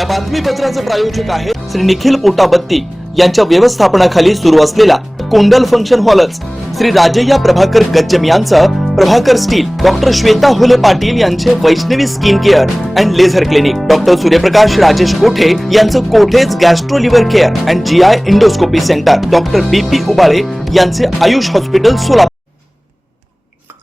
या बातमीपत्राचे प्रायोजक आहे श्री निखिल पोटाबत्ती यांच्या व्यवस्थापनाखाली सुरू असलेला कोंडल फंक्शन हॉलच. श्री राजय्या प्रभाकर गज्जम यांचं प्रभाकर स्टील डॉक्टर श्वेता हुले पाटील यांचे Vaishnavi skin care and laser clinic. Doctor Suryaprakash Rajesh Kothe यांचं Kothe's gastro liver care and G I endoscopy centre. Doctor B P Ubale यांचे आयुष हॉस्पिटल सोलापूर.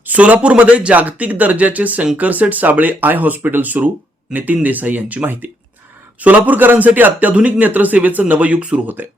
सोलापूरमध्ये जागतिक दर्जाचे शंकरसेठ साबळे आय हॉस्पिटल सुरू नितीन देसाई यांची माहिती. सोलापूरकरांसाठी अत्याधुनिक नेत्रसेवेचं नवयुग सुरू होते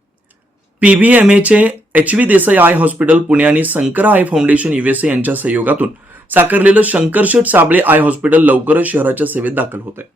पीबीएमएचे H V Desai eye hospital Pune आणि शंकरा आय फाउंडेशन युएसए यांच्या सहयोगातून साकारलेलं शंकरशेठ साबळे आय हॉस्पिटल लवकरच शहराच्या सेवेत दाखल होत आहे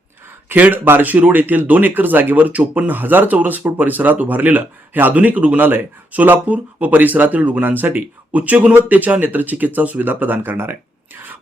खेड बार्शी रोड येथील दोन एकर जागेवर चोपन्न हजार चौरस फूट परिसरात उभारलेलं हे आधुनिक रुग्णालय सोलापूर व परिसरातील रुग्णांसाठी उच्च गुणवत्तेच्या नेत्रचिकित्सा सुविधा प्रदान करणार आहे.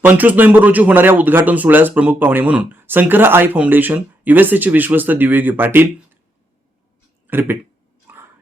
पंचवीस नोव्हेंबर रोजी होणाऱ्या उद्घाटन सोहळ्यास प्रमुख पाहुणे म्हणून संकरा आय फाउंडेशन युएसएचे विश्वस्त दिव्योगी पाटील. रिपीट.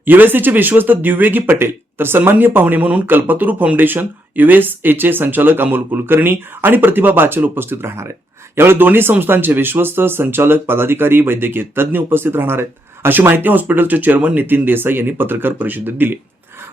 युएसएचे विश्वस्त दिव्योगी पटेल तर सन्मान्य पाहुणे म्हणून कल्पतरू फाउंडेशन युएसएचे संचालक अमोल कुलकर्णी आणि प्रतिभा बाचल उपस्थित राहणार आहेत. यावेळी दोन्ही संस्थांचे विश्वस्त संचालक पदाधिकारी वैद्यकीय तज्ज्ञ उपस्थित राहणार आहेत. अशी माहिती हॉस्पिटलचे चेअरमन नितीन देसाई यांनी पत्रकार परिषदेत दिली.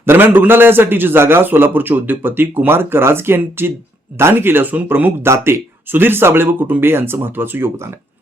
दरम्यान रुग्णालयासाठीची जागा सोलापूरचे उद्योगपती कुमार कराजकी यांची दान केली असून प्रमुख दाते सुधीर साबळे व कुटुंबीय यांचं महत्वाचं योगदान आहे.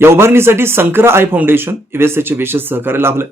या उभारणीसाठी संकरा आय फाउंडेशन युएसएचे विशेष सहकार्य लाभलं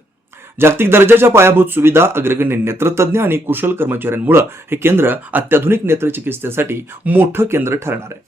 जागतिक दर्जाच्या पायाभूत सुविधा अग्रगण्य नेत्रतज्ञ आणि कुशल कर्मचाऱ्यांमुळे हे केंद्र अत्याधुनिक नेत्रचिकित्सेसाठी मोठं केंद्र ठरणार आहे.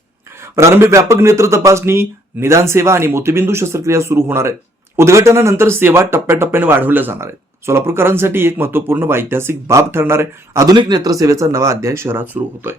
प्रारंभी व्यापक नेत्र तपासणी निदान सेवा आणि मोतीबिंदू शस्त्रक्रिया सुरू होणार आहेत. उद्घाटनानंतर सेवा टप्प्याटप्प्याने वाढवल्या जाणार आहेत. सोलापूरकरांसाठी एक महत्त्वपूर्ण व ऐतिहासिक बाब ठरणार आहे. आधुनिक नेत्रसेवेचा नवा अध्याय शहरात सुरू होतोय.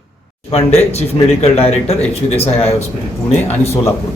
Pande chief medical director H V Desai eye hospital Pune आणि सोलापूर.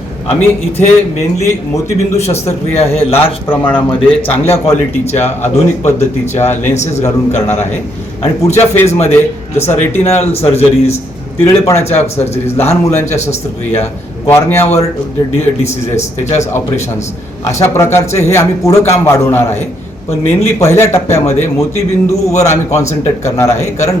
आम्ही इथे मेनली मोतीबिंदू शस्त्रक्रिया हे लार्ज प्रमाणामध्ये चांगल्या क्वालिटीच्या आधुनिक पद्धतीच्या लेन्सेस घालून करणार आहे. आणि पुढच्या फेजमध्ये जसं रेटिनल सर्जरीज तिरळेपणाच्या सर्जरीज लहान मुलांच्या शस्त्रक्रिया कॉर्नियावर डि डिसिजेस त्याच्या ऑपरेशन्स अशा प्रकारचे हे आम्ही पुढं काम वाढवणार आहे. पण मेनली पहिल्या टप्प्यामध्ये मोतीबिंदूवर आम्ही कॉन्सन्ट्रेट करणार आहे. कारण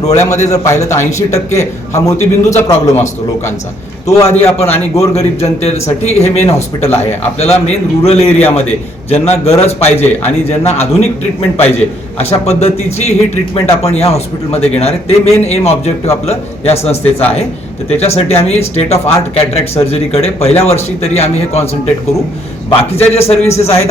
डोळ्यामध्ये जर पाहिलं तर ऐंशी टक्के हा मोतीबिंदूचा प्रॉब्लेम असतो लोकांचा. तो आधी आपण आणि गोरगरीब जनतेसाठी हे मेन हॉस्पिटल आहे. आपल्याला मेन रुरल एरियामध्ये ज्यांना गरज पाहिजे आणि ज्यांना आधुनिक ट्रीटमेंट पाहिजे अशा पद्धतीची ही ट्रीटमेंट आपण या हॉस्पिटलमध्ये घेणार आहे. ते मेन एम ऑब्जेक्टिव्ह आपलं या संस्थेचं आहे. तर त्याच्यासाठी आम्ही स्टेट ऑफ आर्ट कॅट्रॅक्ट सर्जरीकडे पहिल्या वर्षी तरी आम्ही हे कॉन्सन्ट्रेट करू. बाकीच्या ज्या सर्व्हिसेस आहेत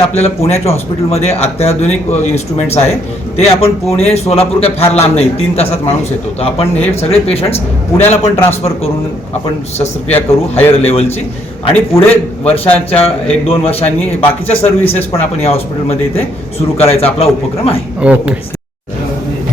आपल्याला पुण्याच्या हॉस्पिटलमध्ये अत्याधुनिक इन्स्ट्रुमेंट्स आहे. ते आपण पुणे सोलापूर काय फार लांब नाही तीन तासात माणूस येतो. तर आपण हे सगळे पेशंट्स पुण्याला पण ट्रान्सफर करून आपण शस्त्रक्रिया करू हायर लेवलची आणि पुढे वर्षाच्या एक दोन वर्षांनी हे बाकीच्या सर्व्हिसेस पण आपण या हॉस्पिटलमध्ये इथे सुरू करायचा आपला उपक्रम आहे. ओके.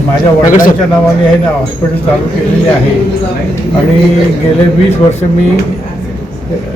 माझ्या वडिलांच्या नावाने हे ना हॉस्पिटल चालू केलेले आहे. आणि गेले वीस वर्ष मी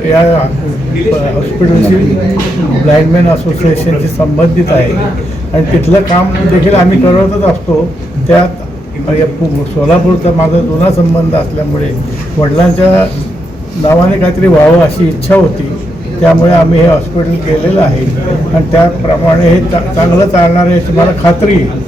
या हॉस्पिटलशी ब्लाइंडमॅन असोसिएशनशी संबंधित आहे. आणि तिथलं काम देखील आम्ही करतच असतो. त्यात या सोलापूरचा माझा जुना संबंध असल्यामुळे वडिलांच्या नावाने काहीतरी व्हावं अशी इच्छा होती. त्यामुळे आम्ही हे हॉस्पिटल केलेलं आहे. आणि त्याप्रमाणे हे चा चांगलं चालणार आहे याची मला खात्री आहे.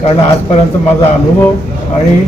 कारण आजपर्यंत माझा अनुभव आणि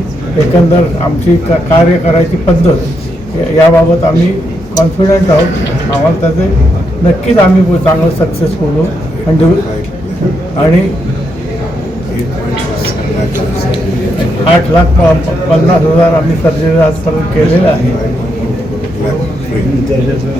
एकंदर आमची का कार्य करायची पद्धत याबाबत आम्ही कॉन्फिडंट आहोत. आम्हाला त्याचे नक्कीच आम्ही चांगलं सक्सेसफुल होऊ आणि देऊ- आणि आठ लाख प- पन्नास हजार आम्ही सर्जरी आजपर्यंत केलेलं आहे.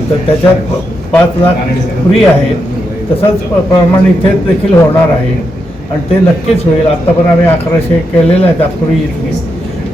तर त्याच्यात पाच लाख फ्री आहेत तसंच प- प्रमाण इथे देखील होणार आहे. आणि ते नक्कीच होईल. आत्तापर्यंत आम्ही अकराशे केलेलं आहे अपुरी इथे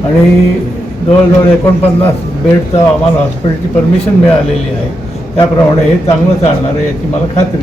आणि जवळजवळ एकोणपन्नास बेडचं आम्हाला हॉस्पिटलची परमिशन मिळालेली आहे. त्याप्रमाणे हे चांगलं चालणार आहे याची मला खात्री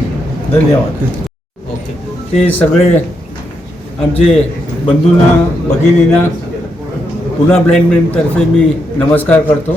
धन्यवाद. ओके. ते सगळे आमचे बंधूंना भगिनींना पुन्हा ब्लाइंडमॅनतर्फे मी नमस्कार करतो.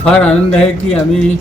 फार आनंद आहे की आम्ही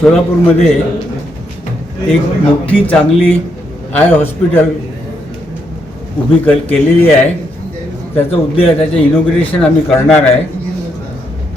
सोलापूरमध्ये एक मोठी चांगली आय हॉस्पिटल उभी कर केलेली आहे. त्याचं उद्देश त्याचं इनॉग्रेशन आम्ही करणार आहे.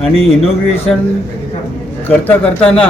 आणि इनॉग्रेशन करता करताना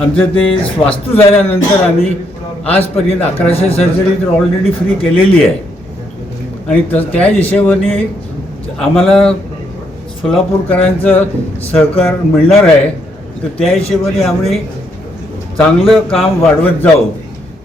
आमचं ते स्वास्तू झाल्यानंतर आम्ही आजपर्यंत अकराशे सर्जरी तर ऑलरेडी फ्री केलेली आहे. आणि त त्या हिशेबाने आम्हाला सोलापूरकरांचं सहकार मिळणार आहे. तर त्या हिशेबाने आम्ही चांगलं काम वाढवत जाऊ.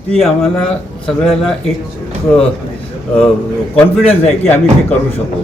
ती आम्हाला सगळ्याला एक कॉन्फिडन्स आहे की आम्ही ते करू शकू.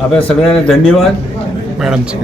आपल्या सगळ्यांना धन्यवाद. मॅडमची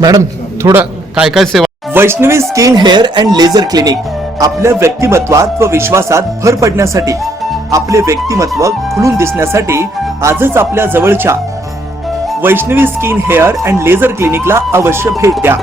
मॅडम थोडं काय काय सेवा Vaishnavi skin hair and laser clinic आपल्या व्यक्तिमत्वात व विश्वासात भर पडण्यासाठी आपले व्यक्तिमत्व खुलून दिसण्यासाठी आजच आपल्या जवळच्या Vaishnavi skin hair and laser क्लिनिकला अवश्य भेट द्या.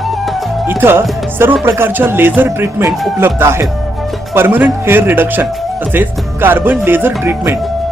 इथं सर्व प्रकारच्या लेझर ट्रीटमेंट उपलब्ध आहेत. परमनंट हेअर रिडक्शन तसेच कार्बन लेझर ट्रीटमेंट